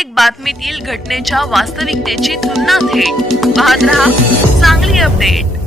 प्रत्येक बातमीतील घटनेच्या वास्तविकतेची तुलना थेट. पाहत रहा चांगली अपडेट.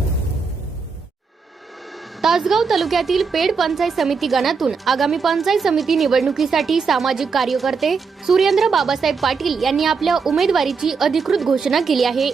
तासगाव तालुक्यातील पेड पंचायत समिती गणातून आगामी पंचायत समिती निवडणुकीसाठी सामाजिक कार्यकर्ते सुरेंद्र बाबासाहेब पाटील यांनी आपल्या उमेदवारीची अधिकृत घोषणा केली आहे.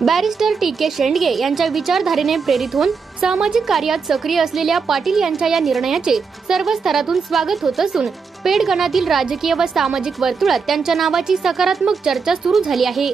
बॅरिस्टर टी के शेंडगे यांच्या विचारधारेने प्रेरित होऊन सामाजिक कार्यात सक्रिय असलेल्या पाटील यांच्या या निर्णयाचे सर्व स्तरातून स्वागत होत असून पेड गणातील राजकीय व सामाजिक वर्तुळात त्यांच्या नावाची सकारात्मक चर्चा सुरू झाली आहे.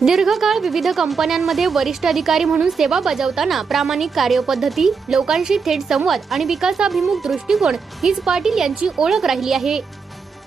दीर्घकाळ विविध कंपन्यांमध्ये वरिष्ठ अधिकारी म्हणून सेवा बजावताना प्रामाणिक कार्यपद्धती लोकांशी थेट संवाद आणि विकासाभिमुख दृष्टिकोन हीच पाटील यांची ओळख राहिली आहे.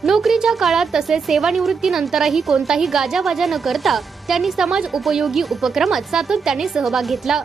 नोकरीच्या काळात तसेच सेवानिवृत्तीनंतरही कोणताही गाजावाजा न करता त्यांनी समाज उपयोगी उपक्रमात सातत्याने सहभाग घेतला.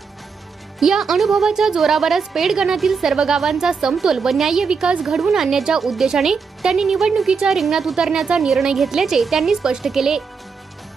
या अनुभवाच्या जोरावरच पेडगणातील सर्व गावांचा समतोल व न्याय्य विकास घडवून आणण्याच्या उद्देशाने त्यांनी निवडणुकीच्या रिंगणात उतरण्याचा निर्णय घेतल्याचे त्यांनी स्पष्ट केले.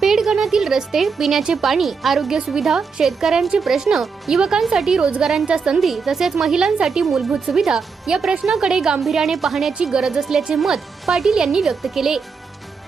पेडगणातील रस्ते पिण्याचे पाणी आरोग्य सुविधा शेतकऱ्यांचे प्रश्न युवकांसाठी रोजगारांच्या संधी तसेच महिलांसाठी मूलभूत सुविधा या प्रश्नाकडे गांभीर्याने पाहण्याची गरज असल्याचे मत पाटील यांनी व्यक्त केले.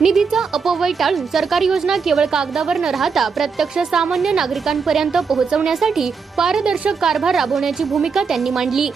निधीचा अपव्यय टाळून सरकारी योजना केवळ कागदावर न राहता प्रत्यक्ष सामान्य नागरिकांपर्यंत पोहोचवण्यासाठी पारदर्शक कारभार राबवण्याची भूमिका त्यांनी मांडली.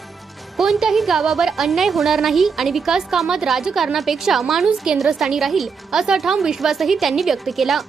कोणत्याही गावावर अन्याय होणार नाही आणि विकास कामात राजकारणापेक्षा माणूस केंद्रस्थानी राहील असा ठाम विश्वासही त्यांनी व्यक्त केला.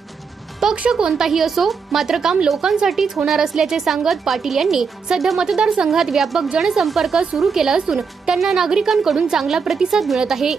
पक्ष कोणताही असो मात्र काम लोकांसाठीच होणार असल्याचे सांगत पाटील यांनी सध्या मतदारसंघात व्यापक जनसंपर्क सुरू केला असून त्यांना नागरिकांकडून चांगला प्रतिसाद मिळत आहे.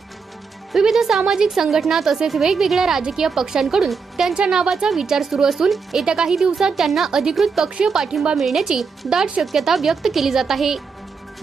विविध सामाजिक संघटना तसेच वेगवेगळ्या राजकीय पक्षांकडून त्यांच्या नावाचा विचार सुरू असून येत्या काही दिवसात त्यांना अधिकृत पक्षीय पाठिंबा मिळण्याची दाट शक्यता व्यक्त केली जात आहे.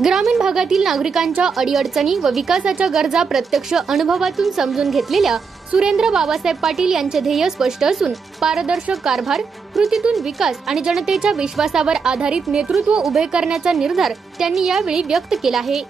ग्रामीण भागातील नागरिकांच्या अडीअडचणी व विकासाच्या गरजा प्रत्यक्ष अनुभवातून समजून घेतलेल्या सुरेंद्र बाबासाहेब पाटील यांचे ध्येय स्पष्ट असून पारदर्शक कारभार कृतीतून विकास आणि जनतेच्या विश्वासावर आधारित नेतृत्व उभे करण्याचा निर्धार त्यांनी यावेळी व्यक्त केला आहे.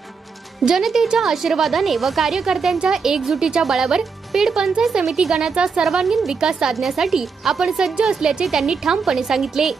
जनतेच्या आशीर्वादाने व कार्यकर्त्यांच्या एकजुटीच्या बळावर पेड पंचायत समिती गणाचा सर्वांगीण विकास साधण्यासाठी आपण सज्ज असल्याचे त्यांनी ठामपणे सांगितले.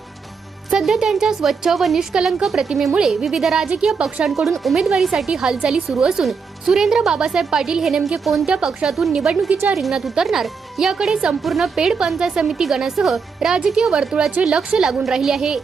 सध्या त्यांच्या स्वच्छ व निष्कलंक प्रतिमेमुळे विविध राजकीय पक्षांकडून उमेदवारीसाठी हालचाली सुरू असून सुरेंद्र बाबासाहेब पाटील हे नेमके कोणत्या पक्षातून निवडणुकीच्या रिंगणात उतरणार? याकडे संपूर्ण पेड पंचायत समिती गणासह राजकीय वर्तुळाचे लक्ष लागून राहिले आहे.